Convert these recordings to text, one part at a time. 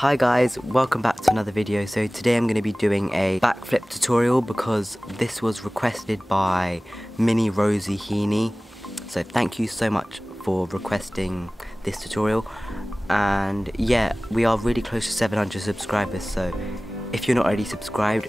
Hi guys, welcome back to another video. So today I'm going to be doing a backflip tutorial because this was requested by Mini Rosie Heaney. So thank you so much for requesting this tutorial. And yeah, we are really close to 700 subscribers. So if you're not already subscribed,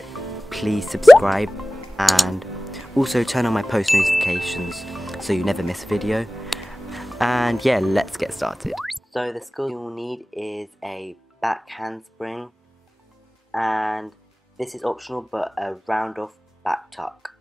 please subscribe and also turn on my post notifications so you never miss a video. And yeah, let's get started. So the skill you'll need is a back handspring and this is optional but a round off back tuck.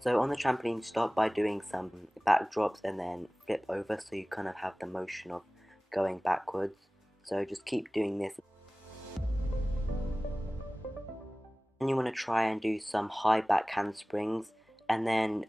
So on the trampoline stop by doing some back drops and then flip over so you kind of have the motion of going backwards. So just keep doing this. And you want to try and do some high back handsprings and then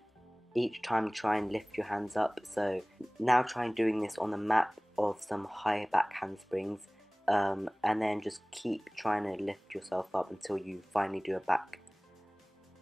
each time try and lift your hands up. So now try and doing this on the map of some high back handsprings um, and then just keep trying to lift yourself up until you finally do a back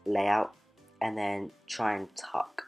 layout and then try and tuck.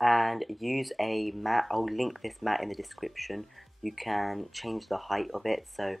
And use a mat I'll link this mat in the description. You can change the height of it so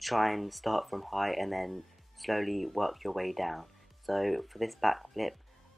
try and start from high and then slowly work your way down. So for this back flip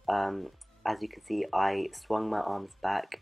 um, as you can see I swung my arms back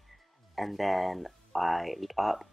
and then I up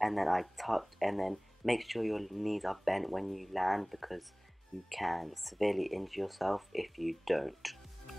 and then I tucked and then make sure your knees are bent when you land because you can severely injure yourself if you don't.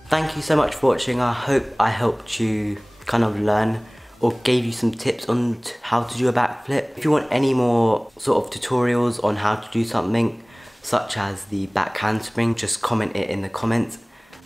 Thank you so much for watching. I hope I helped you kind of learn or gave you some tips on how to do a backflip. If you want any more sort of tutorials on how to do something such as the back handspring, just comment it in the comments.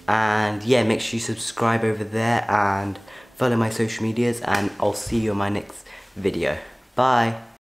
And yeah, make sure you subscribe over there and follow my social medias and I'll see you in my next video. Bye.